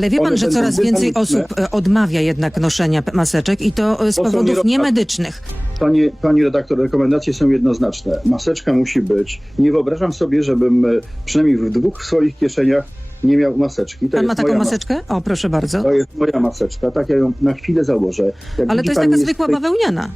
Ale wie pan, że coraz więcej osób e, odmawia jednak noszenia maseczek i to e, z są powodów niemedycznych. Pani, pani redaktor, rekomendacje są jednoznaczne. Maseczka musi być. Nie wyobrażam sobie, żebym e, przynajmniej w dwóch swoich kieszeniach nie miał maseczki. To Pan ma taką maseczkę? O, proszę bardzo. To jest moja maseczka, tak ja ją na chwilę założę. Jak Ale to jest taka zwykła tutaj- bawełniana.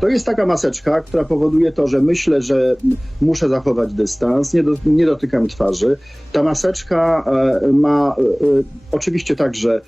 To jest taka maseczka, która powoduje to, że myślę, że muszę zachować dystans, nie, do, nie dotykam twarzy. Ta maseczka e, ma e, e, oczywiście także,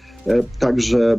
także e,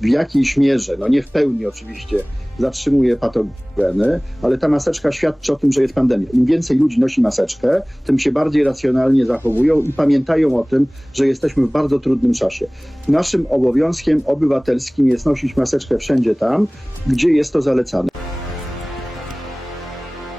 w jakiejś mierze, no nie w pełni oczywiście, zatrzymuje patogeny, ale ta maseczka świadczy o tym, że jest pandemia. Im więcej ludzi nosi maseczkę, tym się bardziej racjonalnie zachowują i pamiętają o tym, że jesteśmy w bardzo trudnym czasie. Naszym obowiązkiem obywatelskim jest nosić maseczkę wszędzie tam, gdzie jest to zalecane.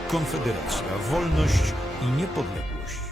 Konfederacja, wolność i niepodległość.